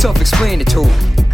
self explanatory.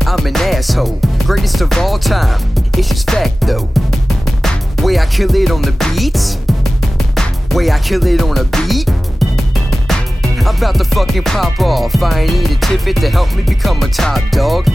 I'm an asshole, greatest of all time. It's just fact though. Way I kill it on the beats, way I kill it on a beat. I'm about to fucking pop off. I ain't need a tiffet to help me become a top dog.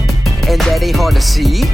And that ain't hard to see.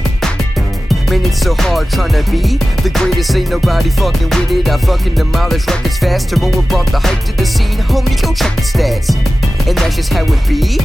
Man, it's so hard trying to be the greatest. Ain't nobody fucking with it. I fucking demolish records fast. Timoa brought the hype to the scene. Homie, go check the stats. And that's just how it be.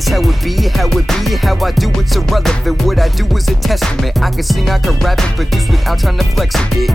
That's how it be, how it be, how I do it's irrelevant. What I do is a testament. I can sing, I can rap and produce without trying to flex a bit.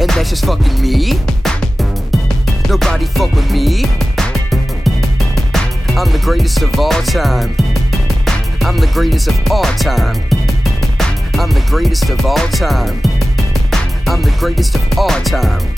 And that's just fucking me. Nobody fuck with me. I'm the greatest of all time. I'm the greatest of all time. I'm the greatest of all time. I'm the greatest of all time.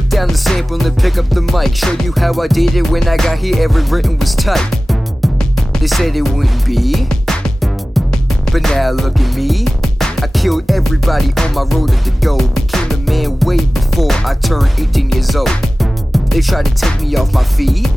Put down the sample and pick up the mic. Show you how I did it when I got here. Every written was tight. They said it wouldn't be. But now look at me. I killed everybody on my road to the goal. Became a man way before I turned 18 years old. They tried to take me off my feet.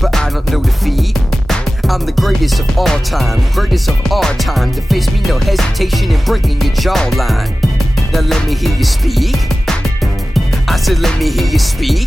But I don't know defeat. I'm the greatest of all time, greatest of all time. To face me, no hesitation in breaking your jawline. Now let me hear you speak. Said, let me hear you speak.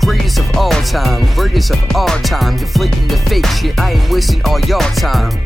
Greatest of all time, greatest of all time. Deflating the fake shit, I ain't wasting all your time.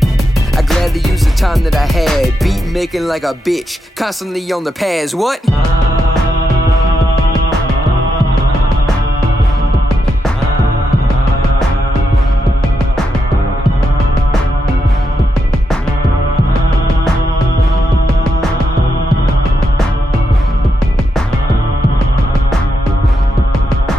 I gladly use the time that I had. Beat making like a bitch, constantly on the pads. What?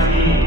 Thank you.